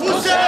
Você!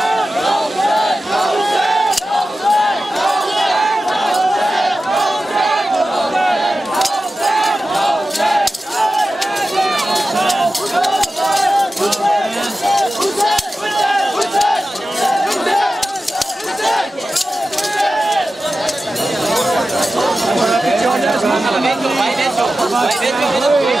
Beto,